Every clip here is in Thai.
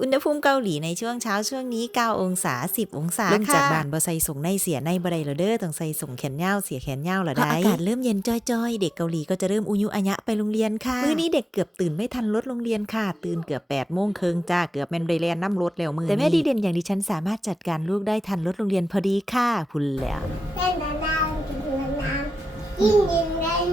อุณหภูมิเกาหลีในช่วงเช้าช่วงนี้ 9 องศา 10 องศาเริ่มจากบ้านบ่ใส่ส่งในเสียในบ่ได้แล้วเด้อต้องใส่ส่งแขนยาวเสียแขนยาวแล้วได้อากาศเริ่มเย็นจ้อยๆ เด็กเกาหลีก็จะเริ่มอุยุอัญะไปโรงเรียนค่ะมื้อนี้เด็กเกือบตื่นไม่ทันรถโรงเรียนค่ะ ตื่นเกือบ8โมงครึ่งจ้าเกือบแม่นได้แล่นน้ำรถแล้วมือแต่แม่ดีเด่นอย่างดิฉันสามารถจัดการลูกได้ทันรถโรงเรียนพอดีค่ะพุ่นแล้วเล่นน้ำน้ำกินน้ำกินดินเล่น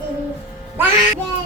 ดินบ้า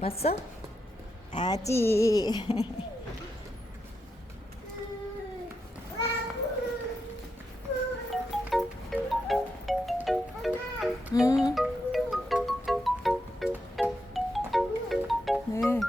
봤어? 아직. 음. 네.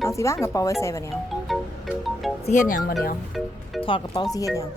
Con si bác gặp bò bay xe vào nèo Si hết nhàng vào nèo ว้ใส่บะเนียวสิเฮ็ดหยังบะเนียวถอดกระเป๋าสิเฮ็ดหยัง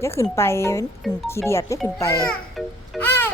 อย่าขึ้นไปมันขี้เดียดอย่าขึ้นไปเอ้ย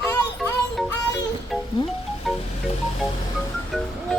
เอ้ยเอ้ยเอ้ยหึ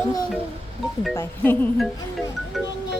นี่นี่อย่าขึ้นไปนี่นี่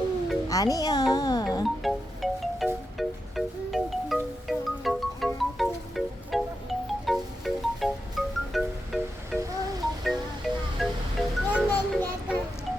อันนี้เออ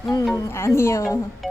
อืมอันนี้เออ